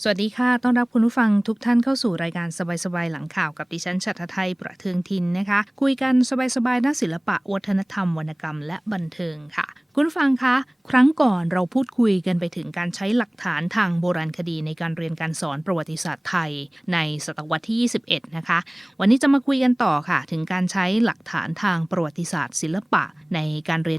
สวัสดีค่ะ ต้อนรับคุณผู้ฟังทุกท่านเข้าสู่รายการสบายๆ หลังข่าวกับดิฉันชัตไทย ประเทืองทินนะคะ คุยกันสบายๆด้านศิลปะ วัฒนธรรม วรรณกรรม และบันเทิงค่ะ คุณฟังคะ ครั้งก่อนเราพูดคุยกันไปถึงการใช้หลักฐานทางโบราณคดีในการเรียนการสอนประวัติศาสตร์ไทยในศตวรรษที่ 21 นะคะ วันนี้จะมาคุยกันต่อค่ะ ถึงการใช้หลักฐานทางประวัติศาสตร์ ศิลปะ ในการเรีย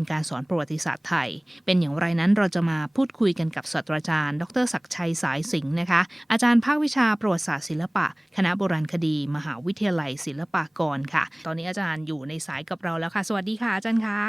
นการสอนประวัติศาสตร์ไทย เป็นอย่างไรนั้นเราจะมาพูดคุยกันกับศาสตราจารย์ ดรศักชัยสายสิงห์นะคะ อาจารย์ภาควิชาประวัติศาสตร์ศิลปะ คณะโบราณคดี มหาวิทยาลัยศิลปากรค่ะ ตอนนี้อาจารย์อยู่ในสายกับเราแล้วค่ะ สวัสดีค่ะอาจารย์คะ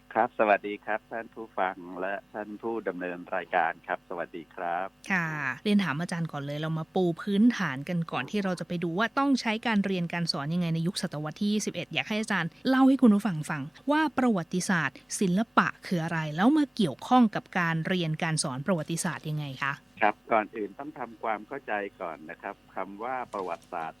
ครับ สวัสดีครับ ท่านผู้ฟังและท่านผู้ดำเนินรายการครับ สวัสดีครับ ค่ะ เรียนถามอาจารย์ก่อนเลยเรามาปูพื้นฐานกันก่อนที่เราจะไปดูว่าต้องใช้การเรียนการสอนยังไงในยุคศตวรรษที่21อยากให้อาจารย์เล่าให้คุณผู้ฟังฟัง ว่าประวัติศาสตร์ ศิลปะคืออะไร แล้วมาเกี่ยวข้องกับการเรียนการสอนประวัติศาสตร์ยังไงคะครับก่อนอื่นต้องทำความเข้าใจก่อนนะครับคำว่าประวัติศาสตร์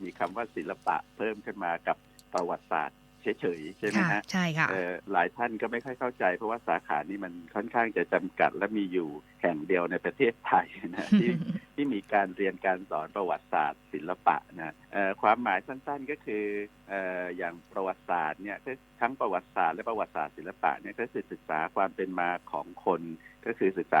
มีคำว่าศิลปะเพิ่มขึ้นมากับประวัติศาสตร์ เฉยๆใช่ไหมค่ะฮะใช่ค่ะเอ่อหลายท่านก็ไม่ค่อยเข้าใจ เพราะว่าสาขานี้มันค่อนข้างจะจำกัดและมีอยู่แห่งเดียวในประเทศไทยนะที่ที่มีการเรียนการสอนประวัติศาสตร์ ศิลปะนะเอ่อความหมายสั้นๆก็คือเอ่ออย่างประวัติศาสตร์เนี่ยก็ทั้งประวัติศาสตร์และประวัติศาสตร์ศิลปะเนี่ยก็คือศึกษาความเป็นมาของคน ก็คือศึกษา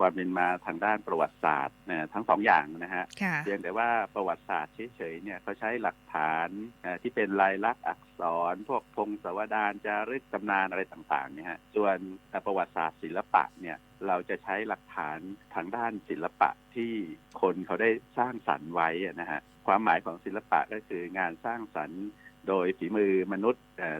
ความเป็นมาทางด้านประวัติศาสตร์นะทั้งสองอย่างนะฮะค่ะเพียงแต่ว่าประวัติศาสตร์เฉยๆเนี่ยเขาใช้หลักฐานเอ่อที่เป็นลายลักษณ์อักษร พวกพงศาวดารจารึกตำนานอะไรต่างๆเนี่ยฮะส่วนเอ่อประวัติศาสตร์ศิลปะเนี่ย เราจะใช้หลักฐานทางด้านศิลปะที่คนเขาได้สร้างสรรค์ไว้นะฮะความหมายของศิลปะก็คืองานสร้างสรรค์โดยฝีมือมนุษย์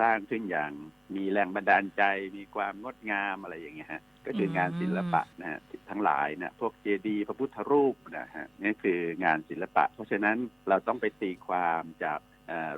สร้างขึ้นอย่างมีแรงบันดาลใจ มีความงดงามอะไรอย่างเงี้ยฮะก็คืองานศิลปะนะฮะทั้งหลายนะพวกเจดีย์พระพุทธรูปนะฮะนี่คืองานศิลปะ เพราะฉะนั้นเราต้องไปตีความจาก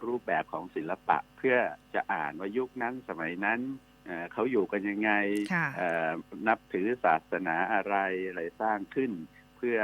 รูปแบบของศิลปะ เพื่อจะอ่านว่ายุคนั้นสมัยนั้น เอ่อเขาอยู่กันยังไงค่ะเอ่อนับถือศาสนาอะไรอะไรสร้างขึ้นเพื่อ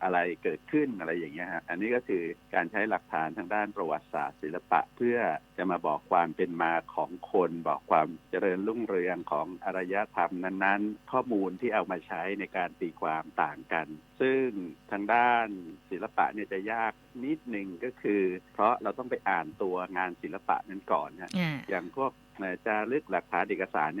อะไรเกิดขึ้นอะไรอย่างเงี้ยฮะอันนี้ก็คือการใช้หลักฐานทางด้านประวัติศาสตร์ศิลปะ เพื่อจะมาบอกความเป็นมาของคน บอกความเจริญรุ่งเรืองของอารยธรรมนั้นๆ ข้อมูลที่เอามาใช้ในการตีความต่างกัน ซึ่งทางด้านศิลปะเนี่ยจะยากนิดหนึ่งก็คือ เพราะเราต้องไปอ่านตัวงานศิลปะนั้นก่อนนะอ่าอย่างพวกเอ่อจารึกหลักฐานเอกสารเ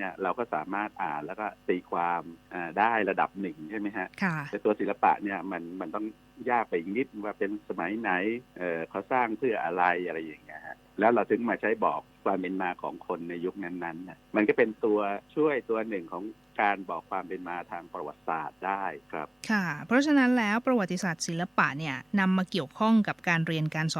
นี่ยเราก็สามารถอ่านแล้วก็ตีความอ่าได้ระดับหนึ่งใช่ไหมฮะค่ะแต่ตัวศิลปะเนี่ยมันมันต้องยากไปอีกนิดว่าเป็นสมัยไหนเเขาสร้างเพื่ออะไรอะไรอย่างเงี้ยฮะแล้วเราถึงมาใช้บอกความเป็นมาของคนในยุคนั้นๆน่ะมันก็เป็นตัวช่วยตัวหนึ่งของ การบอกความเป็นมาทางประวัติศาสตร์ได้ครับ ค่ะ เพราะฉะนั้นแล้วประวัติศาสตร์ศิลปะเนี่ยนำมาเกี่ยวข้องกับการเรียนการส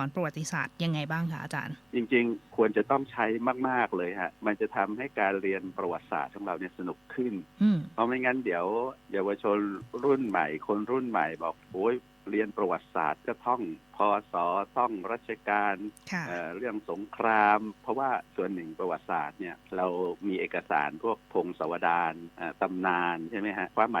อนประวัติศาสตร์ยังไงบ้างคะอาจารย์ จริงๆ ควรจะต้องใช้มาก ๆ เลยฮะ มันจะทำให้การเรียนประวัติศาสตร์ของเราเนี่ยสนุกขึ้นอืมเพราะไม่งั้นเดี๋ยวเยาวชนรุ่นใหม่ คนรุ่นใหม่บอกโอ้ยเรียนประวัติศาสตร์ก็ท่อง พศท่องรัชกาลค่ะเอ่อเรื่องสงคราม เพราะว่าส่วนหนึ่งประวัติศาสตร์เนี่ยเรามีเอกสารพวกพงศาวดารเอ่อตำนานใช่ไหมฮะความหมา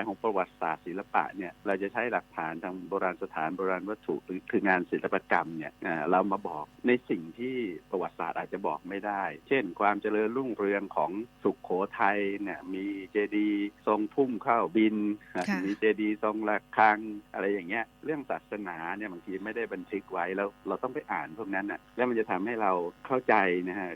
ยของประวัติศาสตร์ศิลปะเนี่ยเราจะใช้หลักฐานทางโบราณสถานโบราณวัตถุหรือคืองานศิลปกรรมเนี่ยเอ่อเรามาบอกในสิ่งที่ประวัติศาสตร์อาจจะบอกไม่ได้ เช่น ความเจริญรุ่งเรืองของสุขโขทัยเนี่ยมีเจดีย์ทรงพุ่มเข้าบินค่ะมีเจดีย์ทรงระฆังอะไรอย่างเงี้ยเรื่องศาสนาเนี่ยบางทีไม่ได้บันทึกไว้แล้วเราต้องไปอ่านพวกนั้นน่ะแล้วมันจะทำให้เราเข้าใจนะฮะ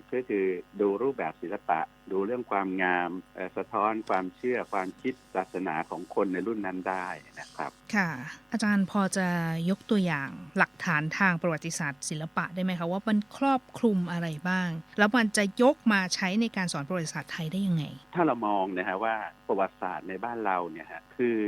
ก็คือดูรูปแบบศิลปะ ดูเรื่องความงามเอ่อสะท้อนความเชื่อความคิดศาสนาของคนในรุ่นนั้นได้นะครับ ค่ะ อาจารย์พอจะยกตัวอย่างหลักฐานทางประวัติศาสตร์ ศิลปะได้ไหมคะว่ามันครอบคลุมอะไรบ้าง แล้วมันจะยกมาใช้ในการสอนประวัติศาสตร์ไทยได้ยังไง ถ้าเรามองนะฮะว่าประวัติศาสตร์ในบ้านเราเนี่ยฮะคือ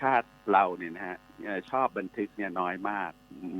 ชาติเราเนี่ยนะฮะเอ่อชอบบันทึกเนี่ยน้อยมาก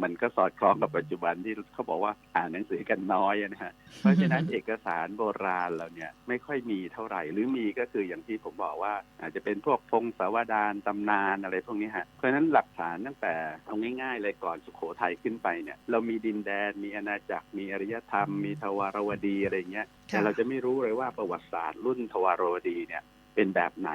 มันก็สอดคล้องกับปัจจุบันที่เขาบอกว่าอ่านหนังสือกันน้อยอะนะฮะเพราะฉะนั้นเอกสารโบราณเราเนี่ยไม่ค่อยมีเท่าไหร่ หรือมีก็คืออย่างที่ผมบอกว่า อาจจะเป็นพวกพงศาวดารตำนานอะไรพวกนี้ฮะเพราะฉะนั้นหลักฐานตั้งแต่เอาง่ายๆเลยก่อนสุโขทัยขึ้นไปเนี่ยเรามีดินแดนมีอาณาจักรมีอารยธรรม มีทวารวดีอะไรเงี้ยแต่เราจะไม่รู้เลยว่าประวัติศาสตร์รุ่นทวารวดีเนี่ยเป็นแบบไหน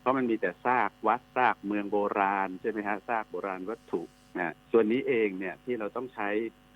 เพราะมันมีแต่ซากวัดซากเมืองโบราณใช่ไหมฮะซากโบราณวัตถุ นะส่วนนี้เองเนี่ยที่เราต้องใช้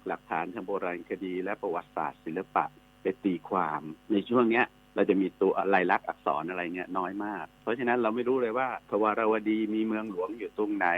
หลักฐานทางโบราณคดี และประวัติศาสตร์ศิลปะไปตีความในช่วงเนี้ยเราจะมีตัวลายลักษณ์อักษรอะไรเนี่ยน้อยมาก เพราะฉะนั้นเราไม่รู้เลยว่าทวารวดีมีเมืองหลวงอยู่ตรงไหน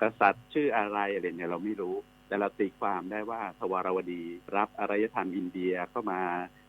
กษัตริย์ชื่ออะไรอะไรเนี่ยเราไม่รู้ แต่เราตีความได้ว่าทวารวดีรับอารยธรรมอินเดียเข้ามา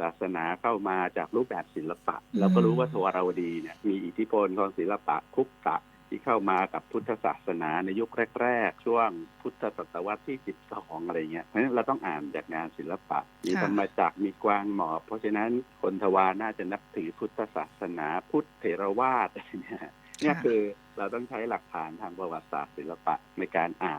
ศาสนาเข้ามาจากรูปแบบศิลปะ เราก็รู้ว่าทวารวดีเนี่ยมีอิทธิพลของศิลปะคุกตะ ที่เข้ามากับพุทธศาสนาในยุคแรก ๆ ช่วงพุทธศตวรรษที่ 12 อะไรเงี้ย เพราะฉะนั้นเราต้องอ่านจากงานศิลปะ มีธรรมจักรมีกวางหมอบเพราะฉะนั้นคนทวารน่าจะนับถือพุทธศาสนา พุทธเถรวาทอะไรเนี่ยเนี่ยคือเราต้องใช้หลักฐานทางประวัติศาสตร์ศิลปะในการอ่า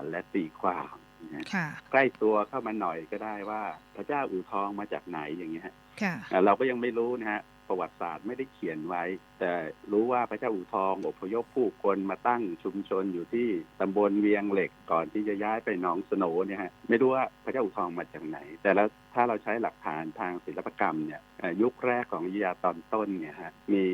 นและตีความนะฮะค่ะใกล้ตัวเข้ามาหน่อยก็ได้ว่าพระเจ้าอู่ทองมาจากไหนอย่างเงี้ยฮะค่ะอ่าเราก็ยังไม่รู้นะฮะ ประวัติศาสตร์ไม่ได้เขียนไว้ แต่รู้ว่าพระเจ้าอู่ทองอพยพผู้คนมาตั้งชุมชนอยู่ที่ตำบลเวียงเหล็กก่อนที่จะย้ายไปหนองสโนเนี่ยฮะไม่รู้ว่าพระเจ้าอู่ทองมาจากไหน แต่แล้วถ้าเราใช้หลักฐานทางศิลปกรรมเนี่ยยุคแรกของยุยาตอนต้นเนี่ยฮะมี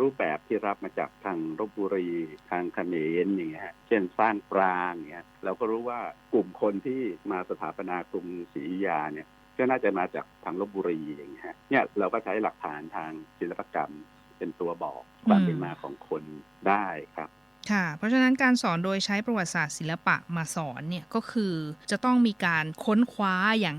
รูปแบบที่รับมาจากทางลบบุรีทางเขมรอย่างเงี้ยฮะเช่นสร้างปรางอย่างเงี้ยเราก็รู้ว่ากลุ่มคนที่มาสถาปนากรุงศรีอยุธยาเนี่ย ก็น่าจะมาจากทางลบบุรีอย่างเงี้ยเนี่ยเราก็ใช้หลักฐานทางศิลปกรรมเป็นตัวบอกความเป็นมาของคนได้ครับค่ะ เพราะฉะนั้นการสอนโดยใช้ประวัติศาสตร์ศิลปะมาสอนเนี่ยก็คือจะต้องมีการค้นคว้าอย่าง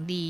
ดี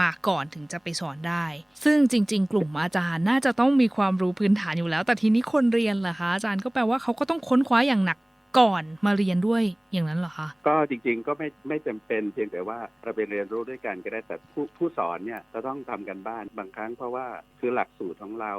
มาก่อนถึงจะไปสอนได้ ซึ่งจริง ๆ กลุ่มอาจารย์น่าจะต้องมีความรู้พื้นฐานอยู่แล้ว แต่ทีนี้คนเรียนล่ะคะอาจารย์ก็แปลว่าเขาก็ต้องค้นคว้าอย่างหนัก ก่อนมาเรียนด้วยอย่างนั้นเหรอคะ ก็จริงๆก็ไม่ไม่จำเป็นเพียงแต่ว่าเราไปเรียนรู้ด้วยกันก็ได้แต่ผู้ผู้สอนเนี่ยจะต้องทำกันบ้านบางครั้งเพราะว่าคือหลักสูตรของเรา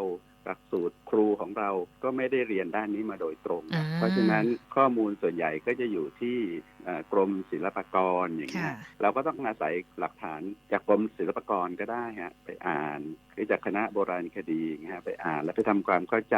หลักสูตรครูของเราก็ไม่ได้เรียนด้านนี้มาโดยตรงอ่าเพราะฉะนั้นข้อมูลส่วนใหญ่ก็จะอยู่ที่เอ่อกรมศิลปากรอย่างเงี้ค่ะยเราก็ต้องอาศัยหลักฐานจากกรมศิลปากรก็ได้ฮะไปอ่านหรือจากคณะโบราณคดีอย่างเงี้ยฮะไปอ่านแล้วไปทำความเข้าใจ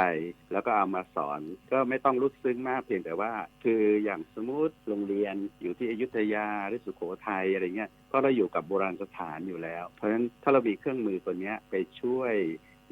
แล้วก็เอามาสอนก็ไม่ต้องลึกซึ้งมากเพียงแต่ว่า คืออย่างสมมติโรงเรียนอยู่ที่อยุธยาหรือสุโขทัยอะไรเงี้ยก็เราอยู่กับโบราณสถานอยู่แล้ว เพราะฉะนั้นถ้าเรามีเครื่องมือตัวเนี้ยไปช่วย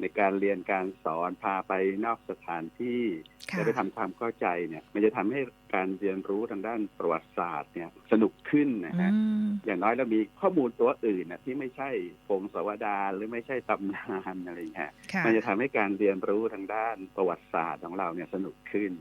ในการเรียนการสอนพาไปนอกสถานที่ค่ะแล้วไปทำความเข้าใจเนี่ย มันจะทำให้การเรียนรู้ทางด้านประวัติศาสตร์เนี่ยสนุกขึ้นนะฮะอืมอย่างน้อยเรามีข้อมูลตัวอื่นนะที่ไม่ใช่พงศาวดารหรือไม่ใช่ตำนานอะไรอย่างเงี้ยค่ะมันจะทำให้การเรียนรู้ทางด้านประวัติศาสตร์ของเราเนี่ยสนุกขึ้น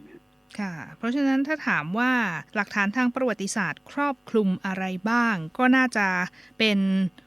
ค่ะ เพราะฉะนั้นถ้าถามว่าหลักฐานทางประวัติศาสตร์ ครอบคลุมอะไรบ้าง ก็น่าจะเป็น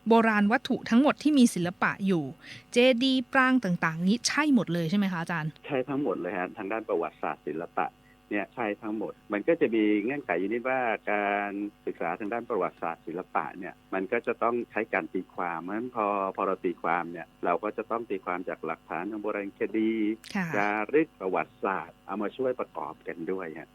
โบราณวัตถุทั้งหมดที่มีศิลปะอยู่ เจดีย์ปรางต่างๆ นี้ใช่หมดเลยใช่ไหมคะอาจารย์ ใช่ทั้งหมดเลยฮะทางด้านประวัติศาสตร์ศิลปะ เนี่ยใช่ทั้งหมด มันก็จะมีเงื่อนไขอยู่นิดว่าการศึกษาทางด้านประวัติศาสตร์ศิลปะเนี่ยมันก็จะต้องใช้การตีความเพราะฉะนั้นพอพอเราตีความเนี่ยเราก็จะต้องตีความจากหลักฐานทางโบราณคดีค่ะจารึกประวัติศาสตร์ เอามาช่วยประกอบกันด้วยฮะ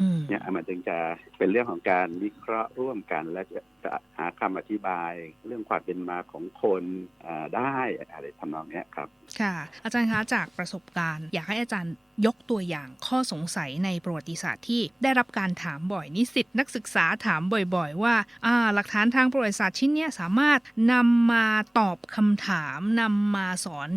อืมเนี่ยมันจึงจะเป็นเรื่องของการวิเคราะห์ร่วมกันและ จะจะหาคำอธิบายเรื่องความเป็นมาของคนอ่าได้อะไรทำนองเนี้ยครับ ค่ะ อาจารย์คะจากประสบการณ์ อยากให้อาจารย์ยกตัวอย่างข้อสงสัยในประวัติศาสตร์ที่ได้รับการถามบ่อยนิสิตนักศึกษาถามบ่อย ๆ ว่าอ่าหลักฐานทางประวัติศาสตร์ชิ้นเนี้ยสามารถนำมาตอบคำถามนำมาสอน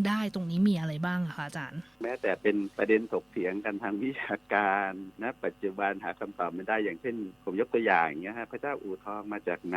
ได้ตรงนี้มีอะไรบ้างอะคะอาจารย์ แม้แต่เป็นประเด็นถกเถียงกันทางวิชาการนะปัจจุบันหาคำตอบไม่ได้อย่างเช่น ผมยกตัวอย่างอย่างเงี้ยฮะพระเจ้าอู่ทองมาจากไหน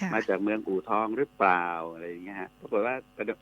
ค่ะมาจากเมืองอู่ทองหรือเปล่าอะไรอย่างเงี้ยฮะปรากฏว่า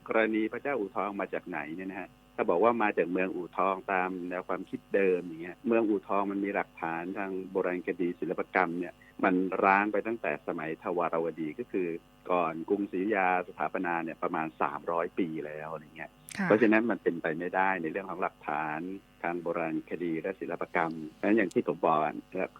กรณีพระเจ้าอู่ทองมาจากไหนเนี่ยนะฮะถ้าบอกว่ามาจากเมืองอู่ทองตามแนวความคิดเดิมอย่างเงี้ยเมืองอู่ทองมันมีหลักฐานทางโบราณคดีศิลปกรรมเนี่ยมันร้างไปตั้งแต่สมัยทวารวดีก็คือ ก่อนกรุงศรีอยุธยาสถาปนาเนี่ยประมาณ 300 ปีแล้วอะไรเงี้ยค่ะเพราะฉะนั้นมันเป็นไปไม่ได้ในเรื่องของหลักฐานทางโบราณคดีและศิลปกรรมเพราะฉะนั้นอย่างที่ผมบอกอะ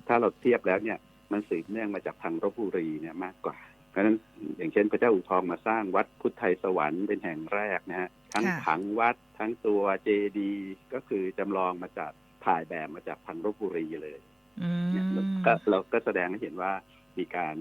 ถ้าเราเทียบแล้วเนี่ย มันสืบเนื่องมาจากทางรบบุรีเนี่ยมากกว่า เพราะฉะนั้นอย่างเช่นพระเจ้าอู่ทองมาสร้างวัดพุทธไทยสวรรค์เป็นแห่งแรกนะฮะทั้งค่ะผังวัดทั้งตัวเจดีย์ก็คือจำลองมาจากถ่ายแบบมาจากทางรบบุรีเลยอืเนี่ยมก็เราก็แสดงให้เห็นว่ามีการ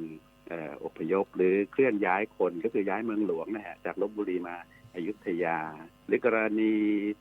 เอ่ออพยพหรือเคลื่อนย้ายคนก็คือย้ายเมืองหลวงนะฮะจากลบบุรีมาอยุธยาหรือกรณี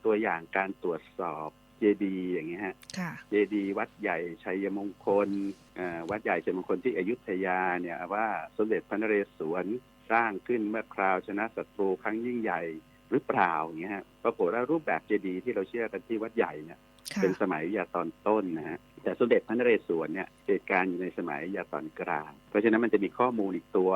ตัวอย่างการตรวจสอบ เจดีย์อย่างเงี้ยฮะค่ะเจดีย์วัดใหญ่ชัยมงคลเอ่อวัดใหญ่ชัยมงคลที่อยุธยาเนี่ยว่าสมเด็จพระนเรศวรสร้างขึ้นเมื่อคราวชนะศัตรูครั้งยิ่งใหญ่หรือเปล่าอย่างเงี้ยฮะปรากฏว่ารูปแบบเจดีย์ที่เราเชื่อกันที่วัดใหญ่เนี่ยค่ะเป็นสมัยอยุธยาตอนต้นนะฮะแต่สมเด็จพระนเรศวรเนี่ยเหตุการณ์อยู่ในสมัยอยุธยาตอนกลาง เพราะฉะนั้นมันจะมีข้อมูลอีกตัว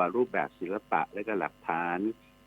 รูปแบบศิลปะและก็หลักฐาน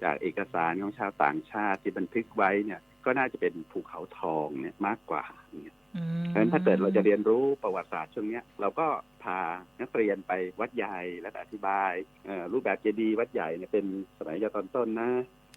จากเอกสารของชาวต่างชาติที่บันทึกไว้เนี่ย ก็น่าจะเป็นภูเขาทองเนี่ยมากกว่าเนี่ยอืมเพราะฉะนั้นถ้าเกิดเราจะเรียนรู้ประวัติศาสตร์ช่วงเนี้ยเราก็พานักเรียนไปวัดใหญ่แล้วก็อธิบายเอ่อรูปแบบเจดีย์วัดใหญ่เนี่ยเป็นสมัยยาตอนต้นนะ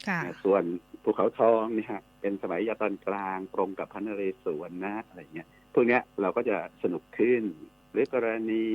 ค่ะส่วนภูเขาทองเนี่ยฮะเป็นสมัยยาตอนกลางตรงกับพระนเรศวรนะอะไรเงี้ยพวกเนี้ยเราก็จะสนุกขึ้นหรือกรณี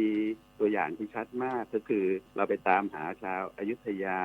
ตัวอย่างที่ชัดมากก็คือเราไปตามหาชาวอายุทยา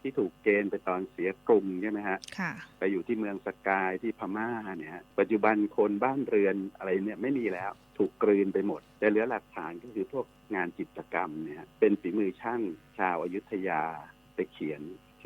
ที่ถูกเกณฑ์ไปตอนเสียกรุงใช่ไหมฮะค่ะ ไปอยู่ที่เมืองสกายที่พม่าเนี่ยฮะปัจจุบันคนบ้านเรือนอะไรเนี่ยไม่มีแล้วถูกกลืนไปหมด แต่เหลือหลักฐานก็คือพวกงานจิตรกรรมเนี่ยฮะเป็นฝีมือช่างชาวอายุทยาไปเขียน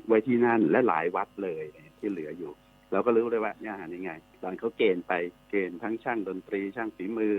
ไว้ที่นั่นและหลายวัดเลยที่เหลืออยู่ เราก็รู้เลยว่าเนี่ยหายังไง ตอนเขาเกณฑ์ไปเกณฑ์ทั้งช่างดนตรีช่างฝีมือ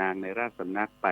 นางในราชสำนักไป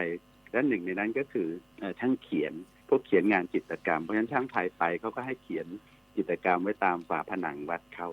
และหนึ่งในนั้นก็คือเอ่อช่างเขียนพว กเขียนงานจิตรกรรม เพราะฉะนั้นช่างไทยไปเขาก็ให้เขียนจิตรกรรมไว้ตามฝาผนังวัดเขา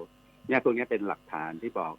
เนี่ยพวกนี้เป็นหลักฐานที่บอก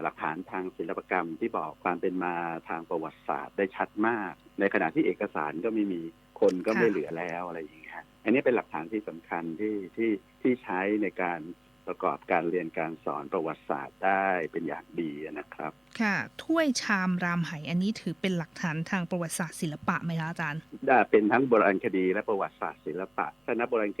หลักฐานทางศิลปกรรมที่บอกความเป็นมาทางประวัติศาสตร์ได้ชัดมาก ในขณะที่เอกสารก็ไม่มีคนก็ไม่เหลือแล้วอะไรอย่างเงี้ยอันนี้เป็นหลักฐานที่สำคัญที่ที่ที่ใช้ในการ ประกอบการเรียนการสอนประวัติศาสตร์ได้เป็นอย่างดีนะครับ ค่ะ ถ้วยชามรามไหอันนี้ถือเป็นหลักฐานทางประวัติศาสตร์ศิลปะไหมคะอาจารย์ได้เป็นทั้งโบราณคดีและประวัติศาสตร์ศิลปะถ้านักโบราณค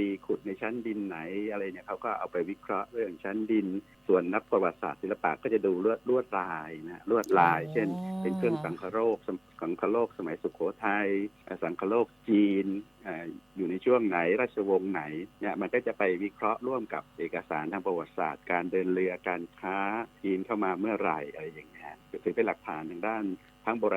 ดีขุดในชั้นดินไหนอะไรเนี่ยเขาก็เอาไปวิเคราะห์เรื่องชั้นดิน ส่วนนักประวัติศาสตร์ศิลปะก็จะดูลวดลวดลายนะลวดลายอ๋อเช่น เป็นเครื่องสังคโลกสังคโลกสมัยสุโขทัยเอ่อสังคโลกจีนเอ่ออยู่ในช่วงไหนราชวงศ์ไหนเนี่ยมันก็จะไปวิเคราะห์ร่วมกับเอกสารทางประวัติศาสตร์ การเดินเรือการค้าจีนเข้ามาเมื่อไหร่อะไรอย่างเงี้ยถือเป็นหลักฐานทางด้านทั้งโบร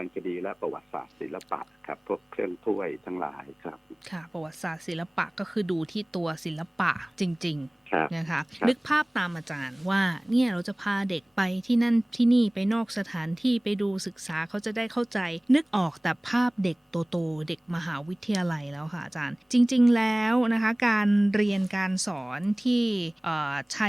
าณคดีและประวัติศาสตร์ศิลปะครับพวกเครื่องถ้วยทั้งหลายครับ ค่ะ ประวัติศาสตร์ศิลปะก็คือดูที่ตัวศิลปะจริงครับๆ นะคะครับนึกภาพตามอาจารย์ว่าเนี่ยเราจะพาเด็กไปที่นั่นที่นี่ไปนอกสถานที่ไปดูศึกษาเขาจะได้เข้าใจ นึกออกแต่ภาพเด็กโตๆเด็กมหาวิทยาลัยแล้วค่ะอาจารย์ จริง ๆ แล้วนะคะการเรียนการสอนที่เอ่อใช้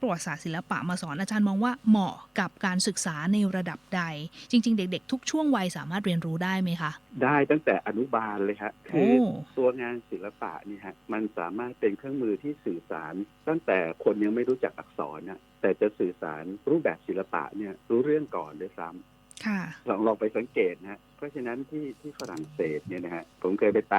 ประวัติศาสตร์ศิลปะมาสอนอาจารย์มองว่าเหมาะกับการศึกษาในระดับใด จริง ๆ เด็ก ๆ ทุกช่วงวัยสามารถเรียนรู้ได้ไหมคะ ได้ตั้งแต่อนุบาลเลยฮะโอ้คือตัวงานศิลปะนี่ฮะมันสามารถเป็นเครื่องมือที่สื่อสารตั้งแต่คนยังไม่รู้จักอักษรนะแต่จะสื่อสารรูปแบบศิลปะเนี่ยรู้เรื่องก่อนด้วยซ้ำค่ะลองลองไปสังเกตนะฮะเพราะฉะนั้นที่ที่ฝรั่งเศสเนี่ยนะฮะผมเคยไปต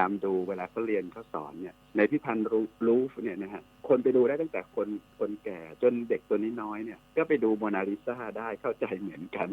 ามดูเวลาเขาเรียนเขาสอนเนี่ยในพิพันธ์รูลูฟเนี่ยนะฮะคนไปดูได้ตั้งแต่คนคนแก่จนเด็กตัวน้อยๆเนี่ย ก็ไปดูโมนาลิซาได้เข้าใจเหมือนกัน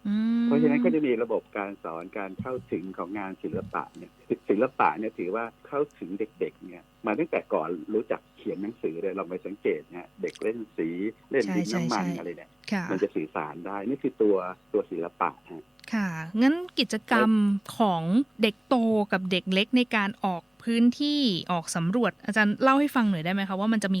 อืมเพราะฉะนั้นก็จะมีระบบการสอนการเข้าถึงของงานศิลปะเนี่ยศิลปะเนี่ยถือว่าเข้าถึงเด็ก ๆ เนี่ยมาตั้งแต่ก่อนรู้จักเขียนหนังสือเลยลองไปสังเกตเนี่ยเด็กเล่นสีเล่นดินน้ำมันอะไรเนี่ยค่ะมันจะสื่อสารได้นี่คือตัวตัวศิลปะฮะ ค่ะ งั้นกิจกรรมของเด็กโตกับเด็กเล็กในการออกพื้นที่ออกสำรวจ อาจารย์เล่าให้ฟังหน่อยได้ไหมคะว่ามันจะมี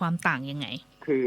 ความต่างยังไง คือ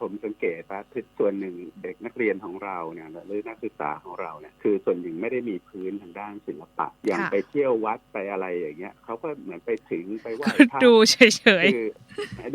ผมสังเกตว่าคือส่วนหนึ่งเด็กนักเรียนของเราเนี่ยหรือนักศึกษาของเราเนี่ยคือส่วนหนึ่งไม่ได้มีพื้นทางด้านศิลปะ อย่างค่ะไปเที่ยววัดไปอะไรอย่างเงี้ยเขาก็เหมือนไปถึงไปไหว้ก็พระดูเฉยคือ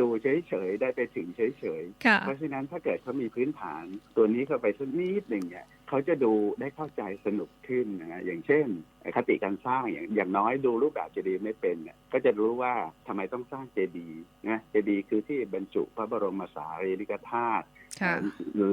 ดูเฉยๆได้ไปถึงเฉยๆค่ะๆเพราะฉะนั้นถ้าเกิดเขามีพื้นฐานตัวนี้เข้าไปสักนิดหนึ่งเนี่ย เขาจะดูได้เข้าใจสนุกขึ้นนะฮะอย่างเช่นคติการสร้างอย่างอย่างน้อยดูรูปแบบเจดีย์ไม่เป็นเนี่ยก็จะรู้ว่าทำไมต้องสร้างเจดีย์นะเจดีย์คือที่บรรจุพระบรมสารีริกธาตุค่ะ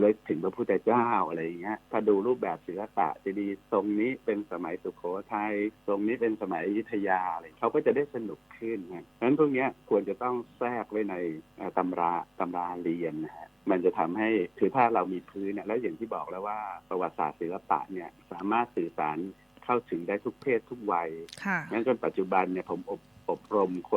เล็กถึงพระพุทธเจ้าอะไรอย่างเงี้ยถ้าดูรูปแบบศิลปะจะดีทรงนี้เป็นสมัยสุโขทัยทรงนี้เป็นสมัยอยุธยาอะไรเขาก็จะได้สนุกขึ้นไงเพราะฉะนั้น พวกเนี้ยควรจะต้องแทรกไว้ในเอ่อตำราตำราเรียนนะฮะมันจะทำให้คือถ้าเรามีพื้นเนี่ยแล้วอย่างที่บอกแล้วว่าประวัติศาสตร์ศิลปะเนี่ยสามารถสื่อสารเข้าถึงได้ทุกเพศทุกวัยค่ะงั้นจนปัจจุบันเนี่ยผมอบอบรมค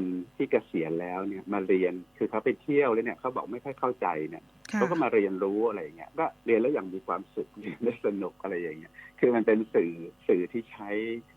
นที่เกษียณแล้วเนี่ยมาเรียนคือเขาไปเที่ยวแล้วเนี่ยเขาบอกไม่ค่อยเข้าใจเนี่ยค่ะเขาก็มาเรียนรู้อะไรอย่างเงี้ยก็เรียนแล้วอย่างมีความสุขเรียนได้สนุกอะไรอย่างเงี้ย คือมันเป็นสื่อสื่อที่ใช้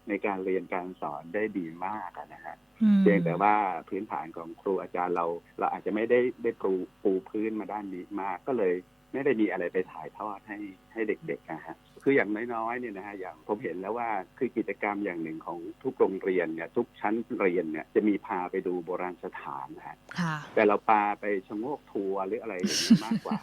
ในการเรียนการสอนได้ดีมากอะนะฮะอืมเพียงแต่ว่าพื้นฐานของครูอาจารย์เรา เราอาจจะไม่ได้ได้ปูปูพื้นมาด้านนี้มากก็เลยไม่ได้มีอะไรไปถ่ายทอดให้ให้เด็กๆนะฮะคืออย่างน้อยๆเนี่ยนะฮะอย่างผมเห็นแล้วว่าคือกิจกรรมอย่างหนึ่งของทุกโรงเรียนเนี่ยทุกชั้นเรียนเนี่ยจะมีพาไปดูโบราณสถานนะฮะค่ะแต่เราปาไปชะโงกทัวร์หรืออะไรอย่างนี้มากกว่า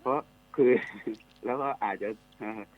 เพราะคือ แล้วก็อาจจะ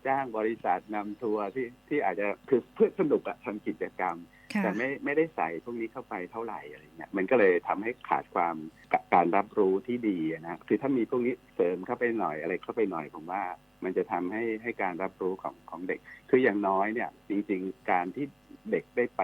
จ้างบริษัทนำทัวร์ที่ที่อาจจะคือเพื่อสนุกอะทำกิจกรรมค่ะแต่ไม่ไม่ได้ใส่พวกนี้เข้าไปเท่าไหร่อะไรเงี้ยมันก็เลยทำให้ขาดความกการรับรู้ที่ดีอะนะคือถ้ามีพวกนี้เสริมเข้าไปหน่อยอะไรเข้าไปหน่อยผมว่า มันจะทำให้ให้การรับรู้ของของเด็ก คืออย่างน้อยเนี่ย จริง ๆ การที่เด็กได้ไป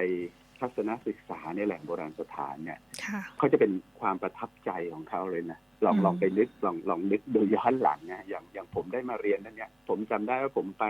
ทัศนศึกษาในแหล่งโบราณสถานเนี่ยค่ะเขาจะเป็นความประทับใจของเขาเลยนะลองอืมลองไปนึกลองลองนึกดูย้อนหลังนะอย่างอย่างผมได้มาเรียนนั่นเนี่ย ผมจำได้ว่าผมไป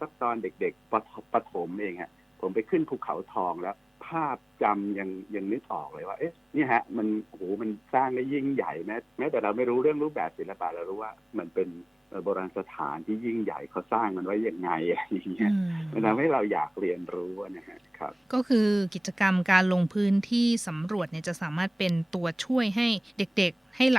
สักตอนเด็กๆปฐปฐมเองฮะผมไปขึ้นภูเขาทองแล้ว ภาพจำยังยังนึกออกเลยว่า เอ๊ะนี่ฮะ มันโอ้โหมันสร้างได้ยิ่งใหญ่แม้แม้แต่เราไม่รู้เรื่องรูปแบบศิลปะเรารู้ว่า มันเป็นเอ่อ โบราณสถานที่ยิ่งใหญ่เขาสร้างมันไว้ยังไงอะไรอย่างเงี้ยอืมมันทำให้เราอยากเรียนรู้นะฮะครับ ก็คือกิจกรรมการลงพื้นที่สำรวจเนี่ยจะสามารถเป็นตัวช่วยให้เด็กๆ ให้ห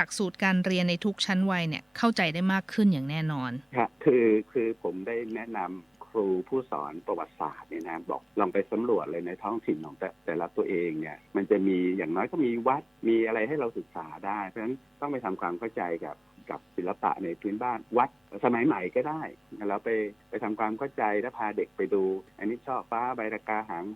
ลักสูตรการเรียนในทุกชั้นวัยเนี่ยเข้าใจได้มากขึ้นอย่างแน่นอนครับคือคือผมได้แนะนำครูผู้สอนประวัติศาสตร์เนี่ยนะบอกลองไปสำรวจเลยในท้องถิ่นของแต่แต่ละตัวเองเนี่ยมันจะมีอย่างน้อยก็มีวัดมีอะไรให้เราศึกษาได้ เพราะฉะนั้นต้องไปทำความเข้าใจกับ กับศิลปะในพื้นบ้านวัดสมัยใหม่ก็ได้แล้วไปไปทำความเข้าใจแล้วพาเด็กไปดู อันนี้ช่อฟ้าใบรากาหาง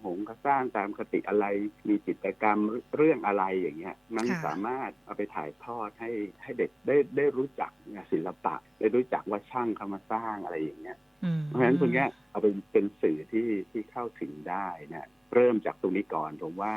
หงส์เขาสร้างตามคติอะไร มีจิตรกรรมเรื่องอะไรอย่างเงี้ยมันค่ะสามารถเอาไปถ่ายทอดให้ให้เด็กได้ได้รู้จักงานศิลปะ ได้รู้จักว่าช่างเขามาสร้างอะไรอย่างเงี้ยอืมเพราะฉะนั้นตรงเนี้ยเอาเป็นเป็นสื่อที่ที่เข้าถึงได้นะเริ่มจากตรงนี้ก่อนผมว่า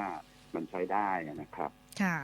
มันใช้ได้นะครับค่ะ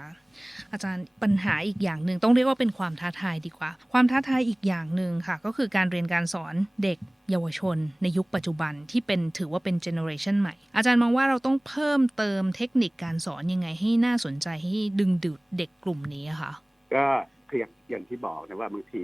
อาจารย์ปัญหาอีกอย่างหนึ่งต้องเรียกว่าเป็นความท้าทายดีกว่า ความท้าทายอีกอย่างหนึ่งค่ะ ก็คือการเรียนการสอนเด็กเยาวชนในยุคปัจจุบันที่เป็นถือว่าเป็นเจเนอเรชันใหม่ อาจารย์มองว่าเราต้องเพิ่มเติมเทคนิคการสอนยังไงให้น่าสนใจให้ดึงดูดเด็กกลุ่มนี้อะค่ะ ก็คืออย่างอย่างที่บอกนะว่าบางที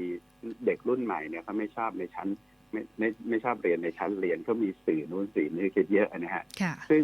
เด็กรุ่นใหม่เนี่ยเขาไม่ชอบในชั้นไม่ไม่ไม่ชอบเรียนในชั้นเรียนเขามีสื่อนู้นสื่อนี้คิดเยอะนะฮะค่ะซึ่ง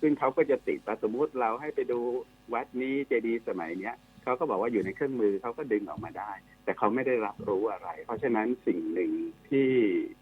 ซึ่งเขาก็จะติดว่าสมมติเราให้ไปดูวัดนี้เจดีย์สมัยเนี้ยเขาก็บอกว่าอยู่ในเครื่องมือเขาก็ดึงออกมาได้ แต่เขาไม่ได้รับรู้อะไร เพราะฉะนั้นสิ่งหนึ่งที่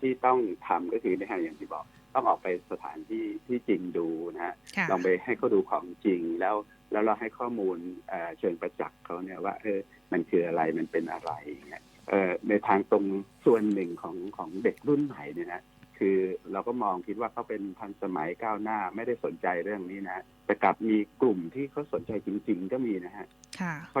ที่ต้องทำก็คือนะฮะอย่างที่บอก ต้องออกไปสถานที่ที่จริงดูนะฮะค่ะลองไปให้เขาดูของจริงแล้วแล้วเราให้ข้อมูลเอ่อเชิงประจักษ์เขาเนี่ยว่าเออมันคืออะไรมันเป็นอะไรอย่างเงี้ยเอ่อในทางตรงส่วนหนึ่งของของเด็กรุ่นใหม่เนี่ยนะ คือเราก็มองคิดว่าเขาเป็นทันสมัยก้าวหน้าไม่ได้สนใจเรื่องนี้นะแต่กลับมีกลุ่มที่เขาสนใจจริง ๆ ก็มีนะฮะค่ะเขา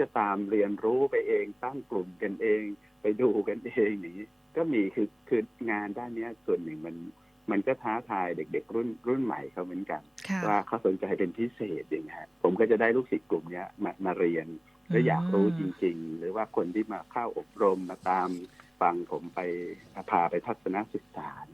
จะตามเรียนรู้ไปเองตั้งกลุ่มกันเอง ไปดูกันเองอย่างนี้ก็มีคือคืองานด้านเนี้ยส่วนหนึ่งมันมันก็ท้าทายเด็ก ๆ รุ่นรุ่นใหม่เขาเหมือนกันค่ะว่าเขาสนใจเป็นพิเศษอย่างเงี้ยผมก็จะได้ลูกศิษย์กลุ่มเนี้ยมามาเรียนและอยากรู้จริง ๆ หรือว่าคนที่มาเข้าอบรมมาตามฟังผมไปพาไปทัศนศึกษาเนี่ยค่ะ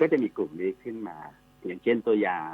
ก็จะมีกลุ่มนี้ขึ้นมา อย่างเช่นตัวอย่าง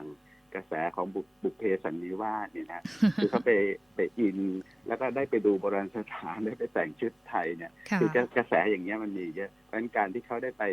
กระแสของบุบุพเพสันนิวาสเนี่ยนะคือเขาไปไปอิน แล้วก็ได้ไปดูโบราณสถานได้ไปแต่งชุดไทยเนี่ยค่ะคือกระแสอย่างเงี้ยมันมีเยอะเพราะฉะนั้นการที่เขาได้ไป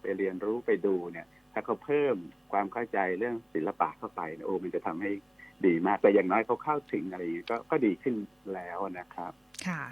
ไปเรียนรู้ไปดูเนี่ย ถ้าเขาเพิ่มความเข้าใจเรื่องศิลปะเข้าไปเนี่ยโอ้มันจะทำให้ดีมากแต่อย่างน้อยเขาเข้าถึงอะไรอย่างเงี้ยก็ก็ดีขึ้นแล้วนะครับ ค่ะ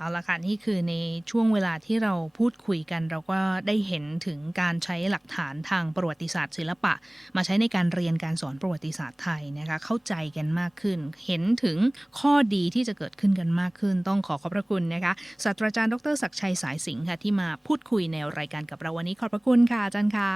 เอาละค่ะนี่คือในช่วงเวลาที่เราพูดคุยกัน เราก็ได้เห็นถึงการใช้หลักฐานทางประวัติศาสตร์ ศิลปะ มาใช้ในการเรียนการสอนประวัติศาสตร์ไทยนะคะเข้าใจกันมากขึ้น เห็นถึงข้อดีที่จะเกิดขึ้นกันมากขึ้น ต้องขอขอบพระคุณนะคะศาสตราจารย์ดรศักดิ์ชัยสายสิงห์ค่ะที่มาพูดคุยในรายการกับเราวันนี้ขอบพระคุณค่ะอาจารย์คะ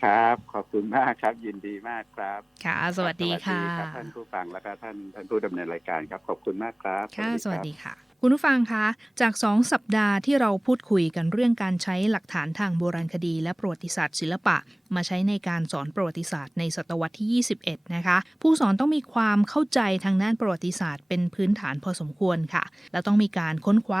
ครับ ขอบคุณมากครับยินดีมากครับค่ะ สวัสดีค่ะสวัสดีครับท่านผู้ฟังแล้วก็ท่านท่านผู้ดำเนินรายการครับขอบคุณมากครับค่ะสวัสรับดีค่ะ คุณผู้ฟังคะ จาก 2 สัปดาห์ที่เราพูดคุยกันเรื่องการใช้หลักฐานทางโบราณคดี และประวัติศาสตร์ศิลปะ มาใช้ในการสอนประวัติศาสตร์ในศตวรรษที่ 21 นะคะ ผู้สอนต้องมีความเข้าใจทางด้านประวัติศาสตร์เป็นพื้นฐานพอสมควรค่ะ และต้องมีการค้นคว้า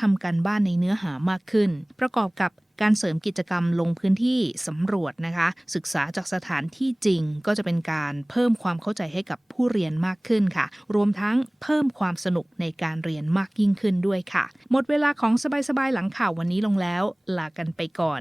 ทำการบ้านในเนื้อหามากขึ้น ประกอบกับ การเสริมกิจกรรมลงพื้นที่สำรวจนะคะ ศึกษาจากสถานที่จริงก็จะเป็นการเพิ่มความเข้าใจให้กับผู้เรียนมากขึ้นค่ะ รวมทั้งเพิ่มความสนุกในการเรียนมากยิ่งขึ้นด้วยค่ะ หมดเวลาของสบายๆหลังข่าววันนี้ลงแล้ว ลากันไปก่อน